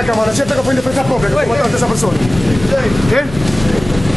Ven acá, mano, siento que fue en defensa propia que tú mataste a esa persona. ¿Eh?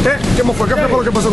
¿Eh? ¿Qué fue? ¿Qué fue lo que pasó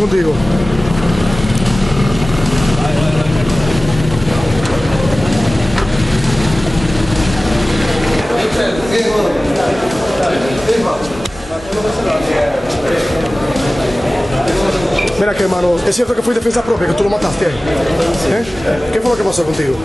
Mira que hermano, es cierto que fue en defensa propia que tú lo mataste. ¿Eh? ¿Qué fue lo que pasó contigo?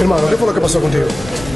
Hermano, ¿qué fue lo que pasó contigo?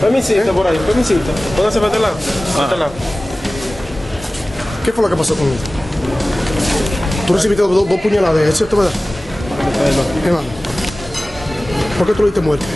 Permisito por ahí, permisito. Póngase para este lado. Para este lado. ¿Qué fue lo que pasó contigo? Tú recibiste dos, dos puñaladas, ¿es cierto, verdad? Hermano, ¿por qué tú le diste muerte?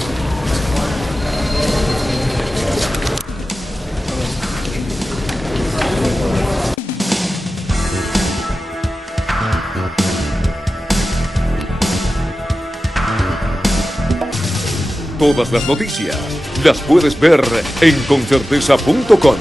Todas las noticias las puedes ver en concerteza.com.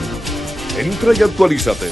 Entra y actualízate.